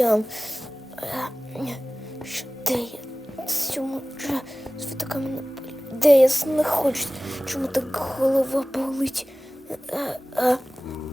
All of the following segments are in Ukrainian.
ям. Що де я? Вже світока мене? Де я знаходжусь? Чому так голова болить? А, а,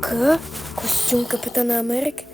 К? Костюм Капітана Америки?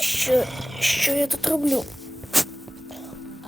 Що, що я тут роблю?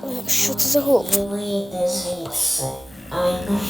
Е, Що це за голос?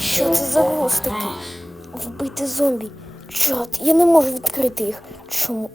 Що це за голос такий? Вбити зомбі. Чорт, я не можу відкрити їх. Чому?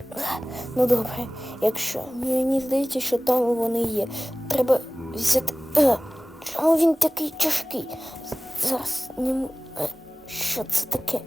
Ну добре, якщо мені здається, що там вони є. Треба взяти. Е, чому він такий тяжкий? Зараз не е, що це таке?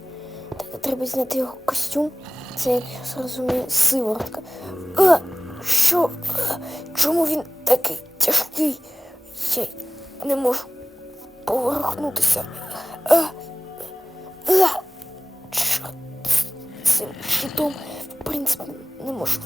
Так, треба зняти його костюм. Це як я зрозумію, сиворотка. Е, що? Чому він такий тяжкий? Я не можу поворухнутися. Е, що цим щитом, в принципі, не можу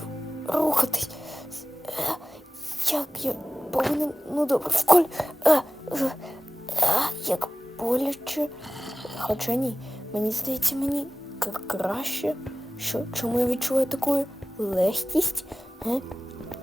рухатись. Е, Як я повинен, ну добре, вколь. Е, е, Як боляче. Хоча ні, мені здається, мені краще. Що, чому я відчуваю таку легкість? Е?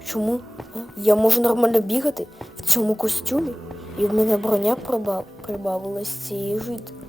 Чому е? я можу нормально бігати в цьому костюмі? І в мене броня прибав, прибавилась цієї жидкості.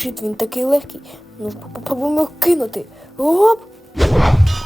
Щит, він такий легкий. Ну, попробуємо кинути. Оп!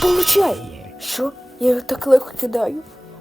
Получай! Що? Я його так легко кидаю.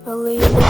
Але я не.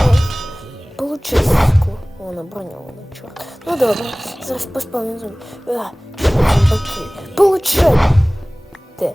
Получай скло. Вона броньована, чорт. Ну добре, зараз поспавлю зомбі. А, зомбаки. Получай! Де?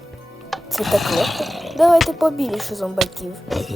Це так легко? Давайте побільше зомбаків.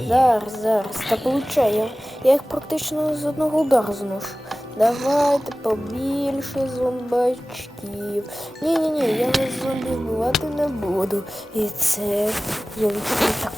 Зараз, зараз. Та получай. Я, я їх практично з одного удару зношу. Давайте побільше зомбачків. Ні-ні-ні, я вас зомбі вбивати не буду. І це я відчуваю таку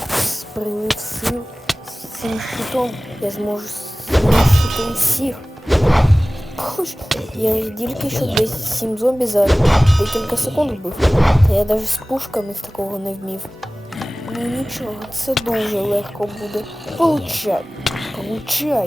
прилив сил з цим щитом. Я зможу знищити всіх. Я тільки що десь сім зомбі за декілька секунд вбив. Та я навіть з пушками такого не вмів. Ну нічого, це дуже легко буде. Получай! Получай!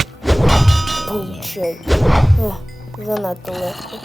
Ех, занадто легко.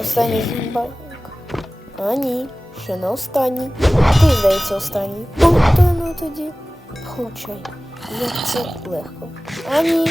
Останній зомбак. А ні, ще не останній. Ти, здається, останній. То ну тоді. Получай. Як це легко. А ні,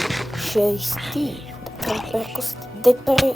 ще й стій. Треба перекусити. Де пере...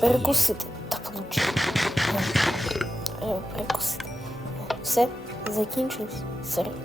перекусити? Та получай. Е, Перекусити. Все, закінчилось.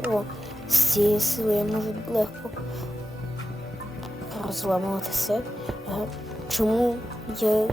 О, з цієї сили я можу легко розламувати все. Чому я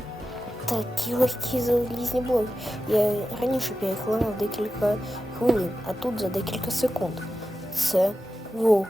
такі легкі залізні блоки? Я раніше б я ламав декілька хвилин, а тут за декілька секунд. Це воу.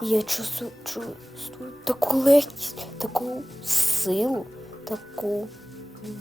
Я чувствую, чувствую таку легкість, таку силу, таку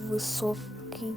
високий.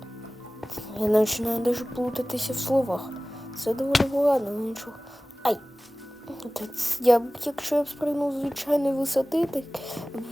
Я починаю навіть плутатися в словах. Це доволі багато, але нічого. Ай! Я, б- якщо я б спригнув з звичайної висоти, так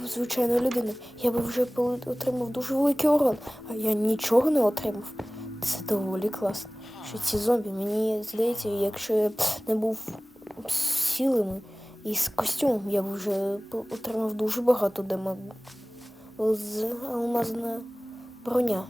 звичайної людини, я б вже отримав дуже великий урон, а я нічого не отримав. Це доволі класно. Що ці зомбі, мені здається, якщо я б не був сілими і з костюмом, я б вже отримав дуже багато демагу. З алмазна броня.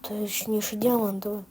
Точніше діамантова.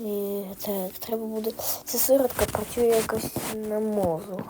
І так, треба буде. Ця сиротка працює якось на мозок.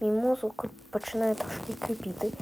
Мій мозок починає трошки кипіти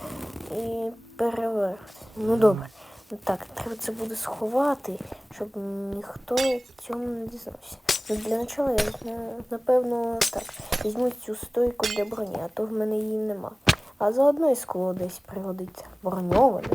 і переверти. Ну добре. Ну так, треба це буде сховати, щоб ніхто цьому не дізнався. Ну, для начала я напевно так. Візьму цю стойку для броні, а то в мене її нема. А заодно і скло десь пригодиться. Броньоване.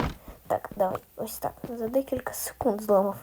Так, давай, ось так. За декілька секунд зламав.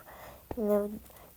Не,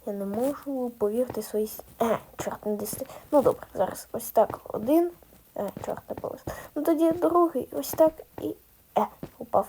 я не можу повірити свої. Е, чорт не дісти. Ну добре, зараз ось так один. Е, чорт не повез. Ну тоді другий, ось так і. Е, упав.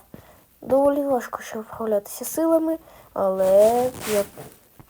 Доволі важко ще вправлятися силами, але я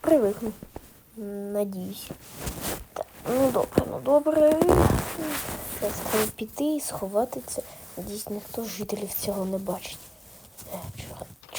привикну. Надіюсь. Так, ну добре, ну добре. Зараз треба піти і сховати це. Надіюсь, ніхто з жителів цього не бачить. Е,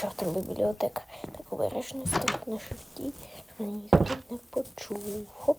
чортова бібліотека. Так обережно стоїть на шифті, щоб мене ніхто не почув. Хоп.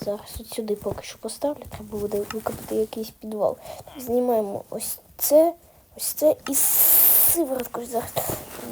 Зараз от сюди поки що поставлю, треба буде викопати якийсь підвал. Знімаємо ось це, ось це і сиворотку зараз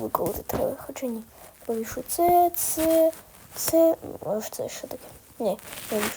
виколоти треба. Хоча ні. Повішу це, це, це. Ну, ось це що таке? Ні, не вішу.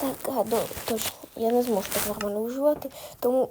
Так, а, до, точно, я не зможу так нормально виживати, тому.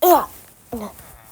А!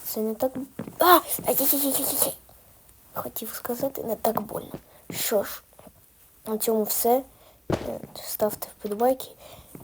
Це не так. А! Ай-яй-яй-яй-яй. Хотів сказати, не так больно. Що ж, на цьому все. Е, Ставте вподобайки,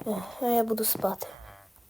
Е, а я буду спати,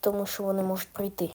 тому що вони можуть прийти.